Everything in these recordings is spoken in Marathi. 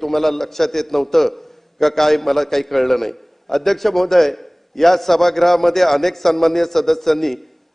तुम्हाला लक्षात येत नव्हतं का काय मला काही कळलं नाही. अध्यक्ष महोदय या सभागृहामध्ये अनेक सन्मान्य सदस्यांनी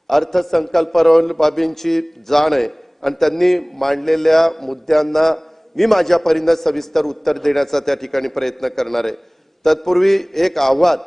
अर्थसंकल्पावरील बाबींची जाण आहे आणि त्यांनी मांडलेल्या मुद्द्यांना मी माझ्या परीनं सविस्तर उत्तर देण्याचा त्या ठिकाणी प्रयत्न करणार आहे. तत्पूर्वी एक आव्हान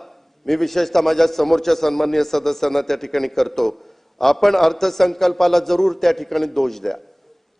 मी विशेषतः माझ्या समोरच्या सन्माननीय सदस्यांना त्या ठिकाणी करतो. आपण अर्थसंकल्पाला जरूर त्या ठिकाणी दोष द्या.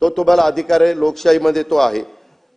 तो तुम्हाला अधिकार आहे लोकशाहीमध्ये तो आहे.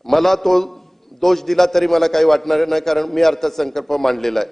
मला तो दोष दिला तरी मला काही वाटणार नाही कारण मी अर्थसंकल्प मांडलेला आहे.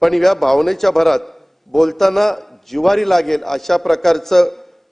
पण या भावनेच्या भरात बोलताना जिवारी लागेल अशा प्रकारचं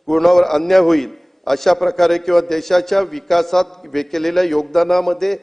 कोणावर अन्याय होईल अशा प्रकारे किंवा देशाच्या विकासात वे- केलेल्या योगदानामध्ये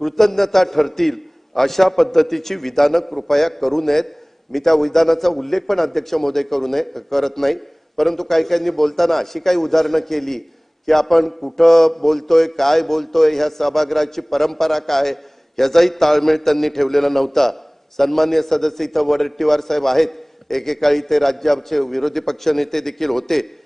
कृतज्ञता ठरतील अशा पद्धतीची विधानं कृपया करू नयेत. मी त्या विधानाचा उल्लेख पण अध्यक्ष महोदय करू नये करत नाही. परंतु काही काहींनी बोलताना अशी काही उदाहरणं केली की आपण कुठं बोलतोय काय बोलतोय ह्या सभागृहाची परंपरा काय याचाही ताळमेळ त्यांनी ठेवलेला नव्हता. सन्मान्य सदस्य इथं वडट्टीवार साहेब आहेत. एकेकाळी ते राज्याचे विरोधी पक्ष नेते देखील होते.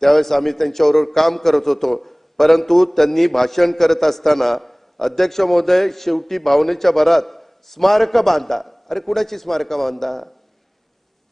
त्यावेळेस आम्ही त्यांच्याबरोबर काम करत होतो. परंतु त्यांनी भाषण करत असताना अध्यक्ष महोदय शेवटी भावनेच्या भरात स्मारक बांधा. अरे कुणाची स्मारक बांधा?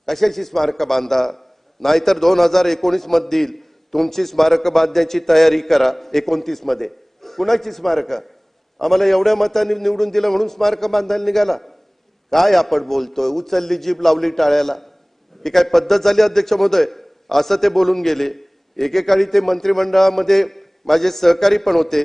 कशाची स्मारक बांधा? नाहीतर दोन हजार एकोणीस मधील तुमची स्मारक बांधण्याची तयारी करा एकोणतीसमध्ये. कुणाची स्मारक? आम्हाला एवढ्या मतांनी निवडून दिलं म्हणून स्मारक बांधायला निघाला. काय आपण बोलतोय? उचलली जीभ लावली टाळ्याला. ही काय पद्धत झाली अध्यक्ष महोदय? असं ते बोलून गेले. एकेकाळी ते मंत्रिमंडळामध्ये माझे सहकारी पण होते.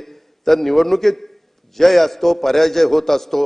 तर निवडणुकीत जय असतो पराजय होत असतो.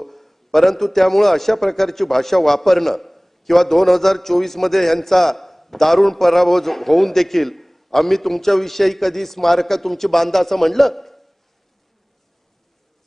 परंतु त्यामुळं अशा प्रकारची भाषा वापरणं किंवा दोन हजार चोवीसमध्ये यांचा दारुण पराभव होऊन देखील आम्ही तुमच्याविषयी कधी स्मारक तुमची बांधा असं म्हणलं?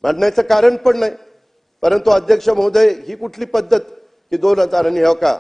म्हणण्याचं कारण पण नाही. परंतु अध्यक्ष महोदय ही कुठली पद्धत की दोन हजार आणि हो का?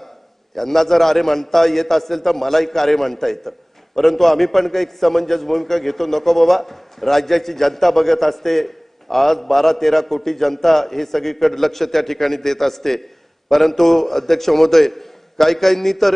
त्यांना जर आरे मांडता येत असेल तर मलाही कार्य म्हणता येतं. परंतु आम्ही पण काही समंजस भूमिका घेतो. नको बाबा राज्याची जनता बघत असते. आज बारा तेरा कोटी जनता हे सगळीकडे लक्ष त्या ठिकाणी देत असते. परंतु अध्यक्ष महोदय काही काहींनी तर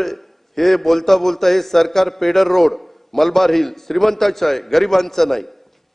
हे बोलता बोलता हे सरकार पेडर रोड मलबार हिल श्रीमंताचं आहे. गरिबांचं नाही.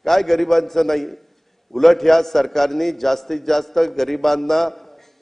काय गरिबांचं नाही? उलट ह्या सरकारने जास्तीत जास्त गरिबांना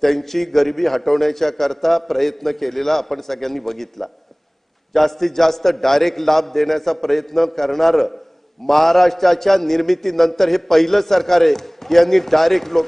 त्यांची गरिबी हटवण्याच्या करता प्रयत्न केलेला आपण सगळ्यांनी बघितला जास्तीत जास्त डायरेक्ट लाभ देण्याचा प्रयत्न करणार महाराष्ट्राच्या निर्मितीनंतर हे पहिलं सरकार आहे यांनी डायरेक्ट लोक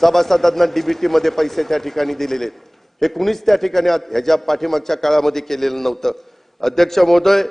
सभासदांना डीबीटी मध्ये पैसे त्या ठिकाणी दिलेले आहेत. हे कुणीच त्या ठिकाणी ह्याच्या पाठीमागच्या काळामध्ये केलेलं नव्हतं अध्यक्ष महोदय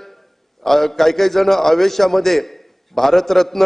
काही काही जण आवेशामध्ये भारतरत्न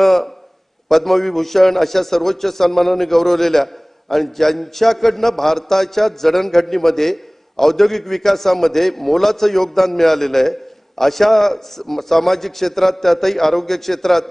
पद्मविभूषण अशा सर्वोच्च सन्मानाने गौरवलेल्या आणि ज्यांच्याकडनं भारताच्या जडणघडणीमध्ये औद्योगिक विकासामध्ये मोलाचं योगदान मिळालेलं आहे अशा स- सामाजिक क्षेत्रात त्यातही आरोग्य क्षेत्रात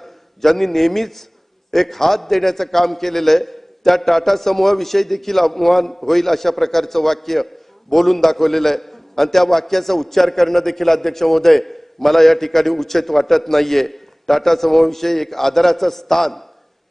ज्यांनी नेहमीच एक हात देण्याचं काम केलेलं आहे त्या टाटा समूहाविषयी देखील आव्हान होईल अशा प्रकारचं वाक्य बोलून दाखवलेलं आहे. आणि त्या वाक्याचा उच्चार करणं देखील अध्यक्ष महोदय मला या ठिकाणी उचित वाटत नाहीये. टाटा समूहाविषयी एक आदराचं स्थान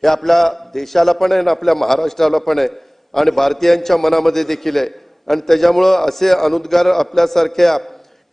हे आपल्या देशाला पण आहे आणि आपल्या महाराष्ट्राला पण आहे आणि भारतीयांच्या मनामध्ये देखील आहे. आणि त्याच्यामुळं असे अनुद्गार आपल्यासारख्या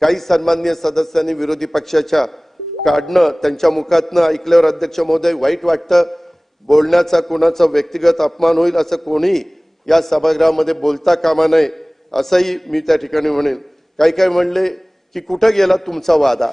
काही सन्मान्य सदस्यांनी विरोधी पक्षाच्या काढणं त्यांच्या मुखातनं ऐकल्यावर अध्यक्ष महोदय वाईट वाटतं. बोलण्याचा कोणाचा व्यक्तिगत अपमान होईल असं कोणी या सभागृहामध्ये बोलता कामा नये असंही मी त्या ठिकाणी म्हणेन. काही काही म्हणले की कुठं गेला तुमचा वादा?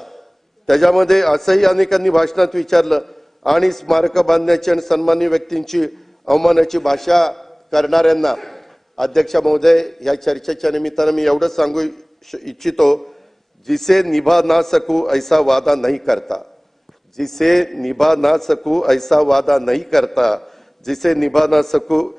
त्याच्यामध्ये असंही अनेकांनी भाषणात विचारलं आणि स्मारक बांधण्याची आणि सन्मान्य व्यक्तींची अवमानाची भाषा करणाऱ्यांना अध्यक्ष महोदय या चर्चेच्या निमित्तानं मी एवढंच सांगू इच्छ- इच्छितो जिसे निभा ना सकू ऐसा वादा नाही करता. जिसे निभा ना सकू ऐसा वादा नहीं करता. जिसे निभा ना सकू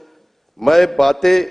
मैं बातें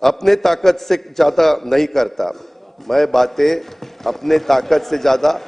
अपने ताकत से ज्यादा नहीं करता. मैं बातें अपने ताकत से ज्यादा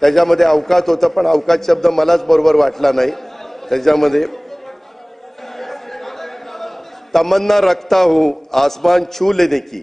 त्याच्यामध्ये अवकात होतं पण अवकात शब्द मलाच बरोबर वाटला नाही. तमन्ना रखता हूँ, आसमान छू लेने की।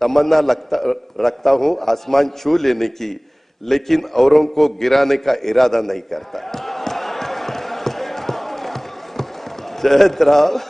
तमन्ना लगता, रखता हूँ, आसमान छू लेने की, लेकिन औरों को गिराने का इरादा नहीं करता। जयंत राव